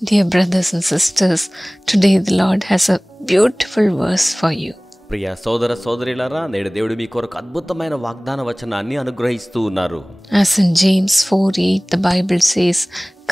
Dear brothers and sisters, today the Lord has a beautiful verse for you. ప్రియ సోదర సోదరిలారా నేడు దేవుడు మీ కొరకు అద్భుతమైన వాగ్దాన వచనాన్ని అనుగ్రహిస్తూ ఉన్నారు As in James 4 8, the Bible says,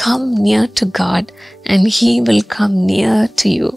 Come near to God, and He will come near to you.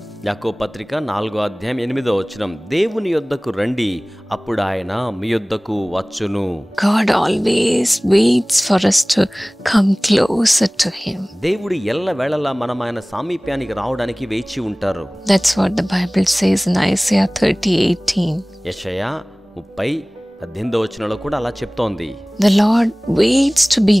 యాకో పత్రిక నాలుగో అధ్యాయం ఎనిమిదో వచ్చినం దేవుని యొద్దకు రండి అప్పుడు ఆయన మీ యొద్దకు వచ్చును. God always waits for us to him దేవుడు ఎల్ల వేళలా మనం ఆయన సామీప్యానికి రావడానికి వేచి ఉంటారు. That's what the Bible says in Isaiah 30:18 యెషయా 30 పద్దెనిమిది వచ్చినలో కూడా అలా చెప్తోంది. The Lord waits to be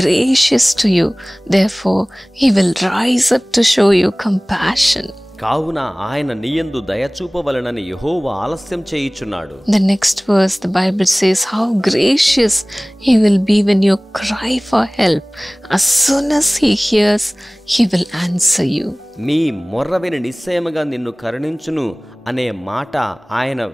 gracious to you therefore he will rise up to show you compassion కావున ఆయన నీయందు దయచూపవలనని యహోవా ఆలస్యం చేయిచున్నాడు. The next verse the Bible says how gracious he will be when you cry for help as soon as he hears he will answer you మీ మొర్రవిని నిశ్చయముగా నిన్ను కరుణించును అనే మాట ఆయన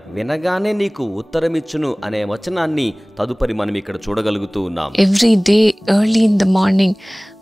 వినగానే నీకు ఉత్తరమిచ్చును అనే వచనాన్ని తదుపరి మనం ఇక్కడ చూడగలుగుతూ ఉన్నాం. Every day early in the morning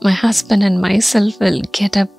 my husband and myself will get up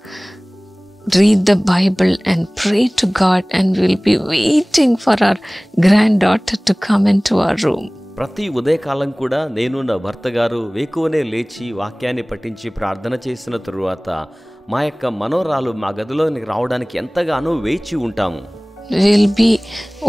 read the Bible, and pray to God, and we'll be waiting for our granddaughter to come into our room. ప్రతి ఉదయకాలం కూడా నేను నా భర్త గారు వేకువనే లేచి వాక్యాన్ని పఠించి ప్రార్థన చేసిన తరువాత మా యొక్క మనోరాలు మా గదిలోనికి రావడానికి ఎంతగానో వేచి ఉంటాము We'll be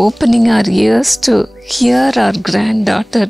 opening our ears to hear our granddaughter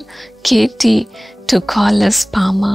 Katie to call us Pama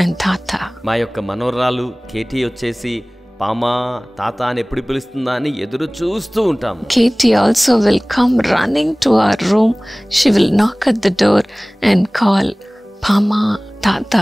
and Tata. మా యొక్క మనోరాలు కేటీ వచ్చేసి పామా తాత అని ఎప్పుడు పిలుస్తుందా అని ఎదురు చూస్తూ ఉంటాం Katie also will come running to our room she will knock at the door and call పామా తాత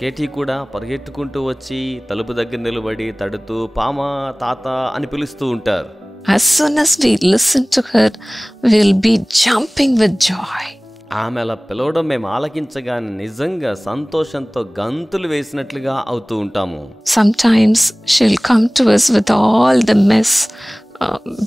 కేటీ కూడా పరిగెత్తుకుంటూ వచ్చి తలుపు దగ్గర నిలబడి తడుతూ పామా తాత అని పిలుస్తూ ఉంటారు. As soon as we listen to her, we'll be jumping with joy. ఆమె అలా పిలవడం మేము ఆలకించగానే నిజంగా సంతోషంతో గంతులు వేసినట్లుగా అవుతూ ఉంటాము. Sometimes she'll with all the mess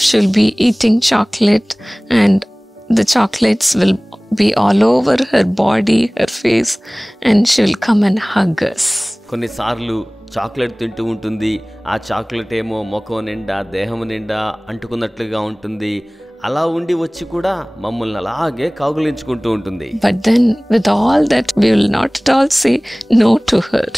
she'll be eating chocolate and the chocolates will be all over her body her face and she'll come and hug us కొన్నిసార్లు చాక్లెట్ తింటూ ఉంటుంది ఆ చాక్లెట్ ఏమో ముఖం నిండా దేహం నిండా అంటుకున్నట్లుగా ఉంటుంది అలా ఉండి వచ్చి కూడా మమ్మల్ని అలాగే కాగులించుకుంటూ ఉంటుంది. But then with all that we will not at all say no to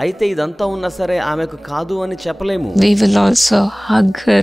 అయితే ఇదంతా ఉన్నా సరే ఆమెకు కాదు అని చెప్పలేము. We will also hug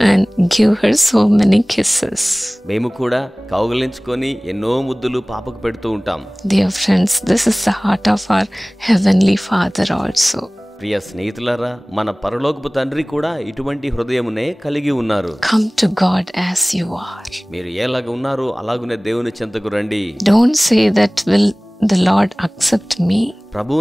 and give her so many kisses మేము కూడా కౌగలించుకొని ఎన్నో ముద్దులు పాపకు పెడుతూ ఉంటాం. Dear friends this is heart of our heavenly father also ప్రియ స్నేహితులారా మన పరలోకపు తండ్రి కూడా ఇటువంటి హృదయమునే కలిగి ఉన్నారు Come to God as you are. మీరు ఎలాగ ఉన్నారో అలాగునే దేవుని చెంతకు రండి Don't say that, will the Lord accept me? ప్రభు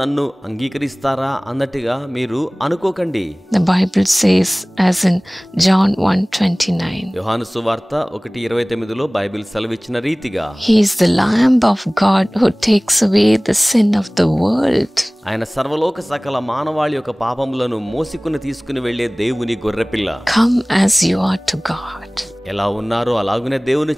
నన్ను అంగీకరిస్తారా అన్నట్టుగా మీరు అనుకోకండి. The Bible says, as in John 1:29, యోహాను సువార్త ఒకటి ఇరవై తొమ్మిదిలో బైబిల్ సెలవిచ్చిన రీతిగా. He is the Lamb of God who takes away the sin of the world. ఆయన సర్వలోక సకల మానవాళి యొక్క పాపములను మోసికుని తీసుకుని వెళ్ళే దేవుని గొర్రెపిల్ల. Come as you are to God. ఎలా ఉన్నారో అలాగునే దేవుని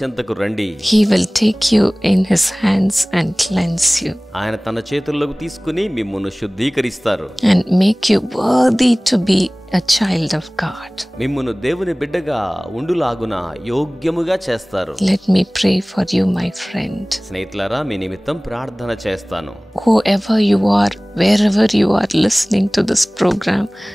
చెంతకు రండి. He will take you in His hands and cleanse you. ఆయన తన చేతుల్లోకి తీసుకుని మిమ్మల్ని శుద్ధీకరిస్తారు. And make you worthy to be a child of God మిమ్మల్ని దేవుని బిడ్డగా ఉండులాగున యోగ్యముగా చేస్తారు. Let me pray for you my friend స్నేహితులరా మీ నిమిత్తం ప్రార్థన చేస్తాను. Whoever you are wherever you are listening to this program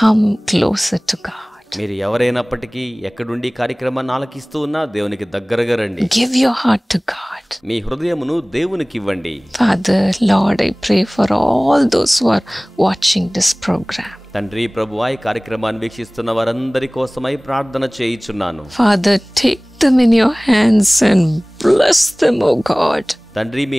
come closer to God మీరు ఎవరైనప్పటికీ ఎక్కడుండి కార్యక్రమాన్ని ఆలకిస్తూ ఉన్నా దేవునికి దగ్గరగా రండి. Give you heart to God heart మీ హృదయమును దేవునికి ఇవ్వండి father Lord I pray for all those who are watching this program తండ్రి ప్రభు ఆ కార్యక్రమాన్ని వీక్షిస్తున్న వారందరి కోసమై ప్రార్థన చేయిచున్నాను. Father take them in your hands and bless them O God తండ్రి మీ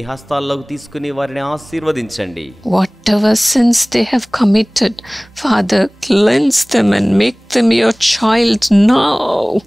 హస్తాల్లోకి తీసుకుని వారిని ఆశీర్వదించండి. Whatever sins they have committed father cleanse them and make them your child now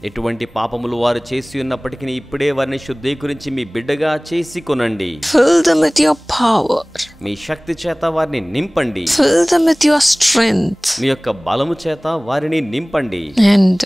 ఎటువంటి పాపములు వారు చేసి ఉన్నప్పటికీ ఇప్పుడే వారిని శుద్ధీకరించి మీ బిడ్డ బిడ్డగా చేసి కొనండి. Fill the with your power మీ శక్తి చేత వారిని నింపండి. Fill the with your strength మీ యొక్క బలము చేత వారిని నింపండి. And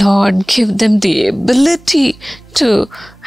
Lord give them the ability to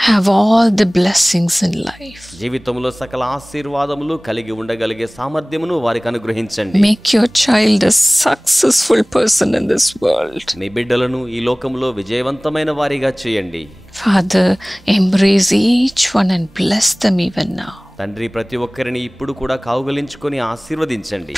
have all the blessings in life జీవితంలో సకల ఆశీర్వాదములు కలిగి ఉండగలిగే సామర్థ్యమును వారికి అనుగ్రహించండి. Make your child a successful person in this world మీ బిడ్డలను ఈ లోకములో విజయవంతమైన వారిగా చేయండి. Father embrace each one and bless them even నా తండ్రి ప్రతి ఒక్కరిని ఇప్పుడు కూడా కావుగలించుకొని ఆశీర్వదించండి.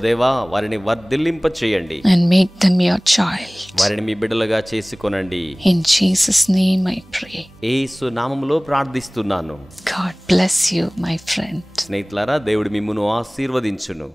దేవా వారిని వర్ధిల్లింప చేయండి. And make them your child వారిని మీ బిడ్డలుగా చేసుకోనండి. In Jesus name I pray యేసు నామములో ప్రార్థిస్తున్నాను. God bless you my friend స్నేహితులారా దేవుడు మిమ్మును ఆశీర్వదించును.